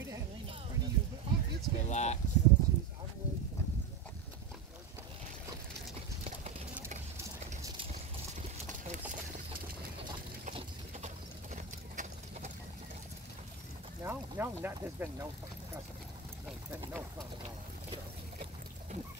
right ahead, right in front of you. But, it's good. Relax. No, no, not, there's been no fun. Trust me. There's been no fun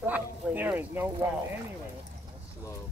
at all. There is no fun anywhere. Slow.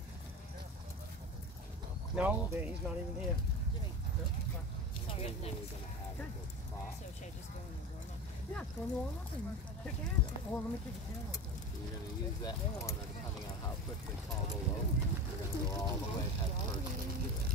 No, there- he's not even here. I think we were gonna have a good spot. So should I just go in the warm up? Yeah, go in the warm up and kick ass. Well, let me kick it down. You're gonna use that corner depending on how quick they call the low. You're gonna go all the way head first into it.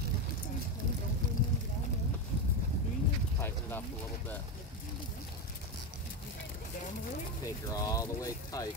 Tighten it up a little bit. Take her all the way tight.